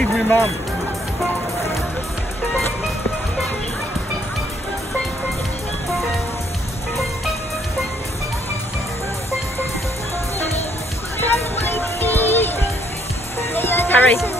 gave me mum. Harry.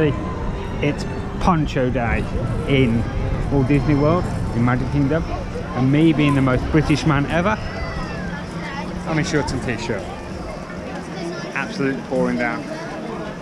It's Poncho Day in Walt Disney World in Magic Kingdom, and me being the most British man ever, I'm in shorts and t-shirt. Absolutely pouring down,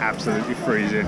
absolutely freezing.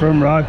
Front row.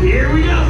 Here we go.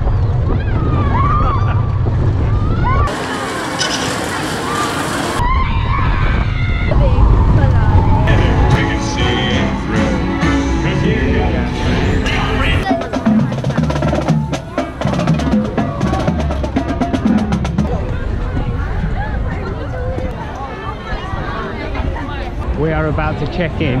We are about to check in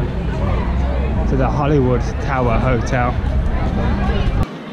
to the Hollywood Tower Hotel.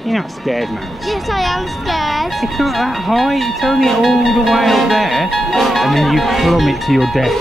You're not scared, man. Yes, I am scared. It's not that high, it's only all the way up there, and then you plummet to your death.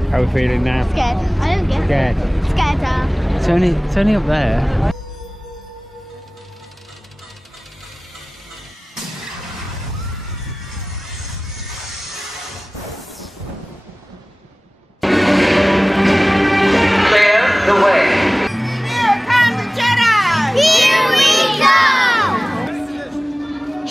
How are we feeling now? Scared. I don't get Scared. Scared. It's only, it's only up there.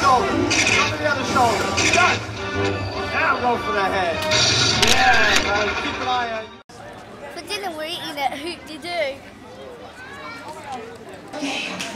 Shoulder. To the. Now go for the head. Yeah, guys. Keep an eye For dinner, we're eating at Hoop Dee Doo.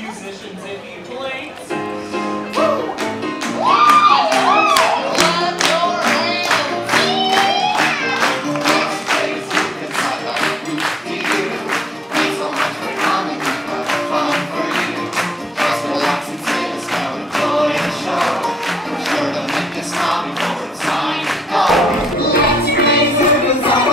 Musicians, if you please.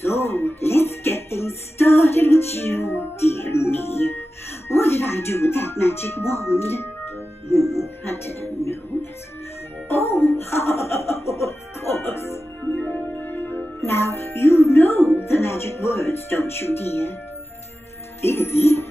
So let's get things started with you, dear me. What did I do with that magic wand? Hmm, I didn't know. Oh, of course. Now, you know the magic words, don't you, dear? Bibbidi,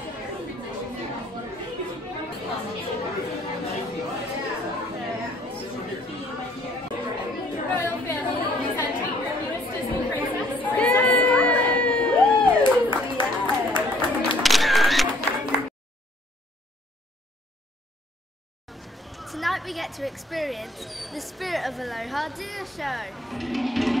Tonight we get to experience the Spirit of Aloha dinner show.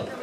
さよ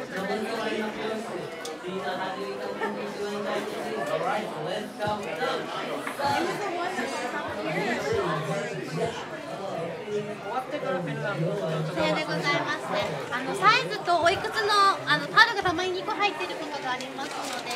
うでございますあのサイズとおいくつのあのパールがたまに2個入っていることがありますので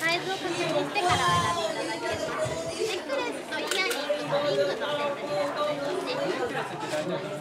サイズを確認してからお選びいただけますネックレスとイヤリングとリングのセットになってます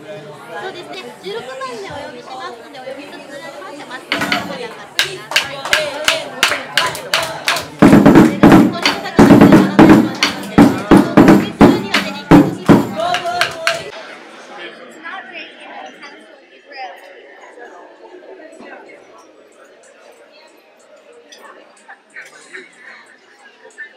そうですね16番でお呼びしますので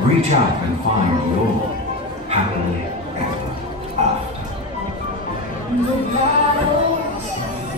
Reach out and find your happily ever after. The battles,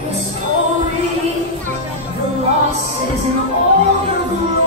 the stories, the losses, and all